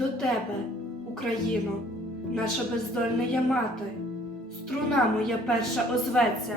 до тебе, Україно, наша бездольна я мати, струна моя перша озветься,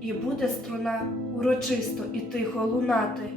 і буде струна урочисто і тихо лунати,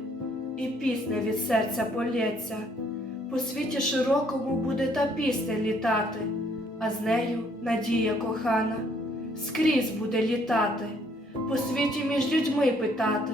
і пісня від серця полється. По світі широкому буде та пісня літати, а з нею надія кохана скрізь буде літати, по світі між людьми питати,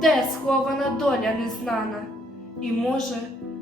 де схована доля незнана, і може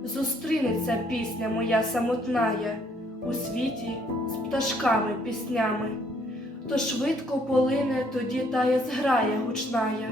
зустрінеться пісня моя самотная у світі з пташками піснями, то швидко полине тоді тая зграя гучная,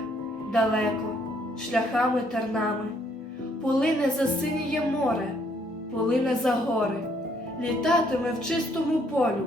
далеко, шляхами тернами, полине за синіє море, полине за гори, літатиме в чистому полю,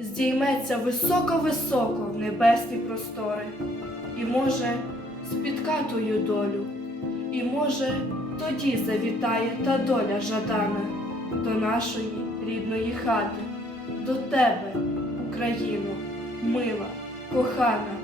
здійметься високо-високо в небесні простори, і може спітка тую долю, і може тоді завітає та доля жадана до нашої рідної хати, до тебе, Україно, мила, кохана,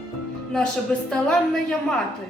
наша безталанна я мати.